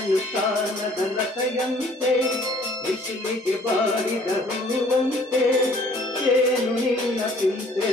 ನೆರಳು ಕಾಣದ ಲತೆಯಂತೆ ಬಿಸಿಲಿಗೆ ಬಾಡಿದ ಹೂವಂತೆ ಏನು ನಿನ್ನ ಚಿಂತೆ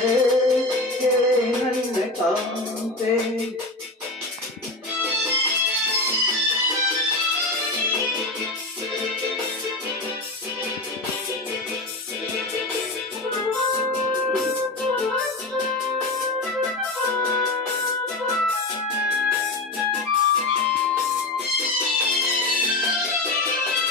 ಕೇಳೆ ನನ್ನ ಕಾಂತೆ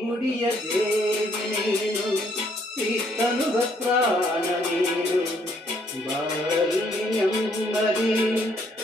ಈ ಗುಡಿಯ ದೇವಿ ನೀನು ಈ ತನುವ ಪ್ರಾಣ ನೀನು ಬಾಳಿ ನೆಮ್ಮದಿ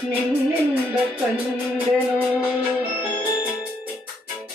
ನಿನ್ನಿಂದ ಕಂಡೆನು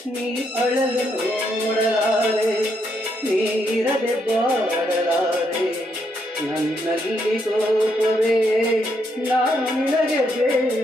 ನೀ ಅಳಲು ನೋಡಲಾರೆ ನೀರದೆ ಬಾಡಲಾರೆ ನನ್ನಲ್ಲಿ ಸೋಪವೇ ನಾನು ನಿನಗೆ ಬೇಡವೇ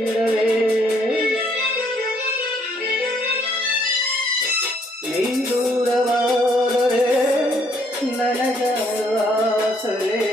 ನನಗಾಸರೆ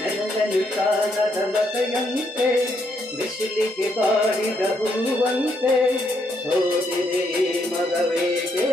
ನೆಲದಲ್ಲಿ ಕಾಲದ ಲತೆಯಂತೆ ಬಿಸಿಲಿಗೆ ಬಾಡಿದ ಹೂವಂತೆ ಸೋದಿರಿ ಮಗವೇಗೆ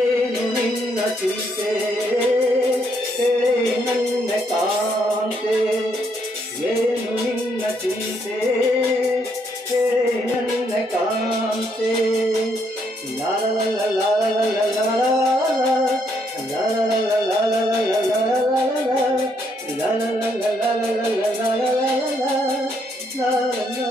ಏನು ನಿನ್ನ ಚಿಂತೆ ನನ್ನ ಕಾಂತೆ, ಏನು ನಿನ್ನ ಚಿಂತೆ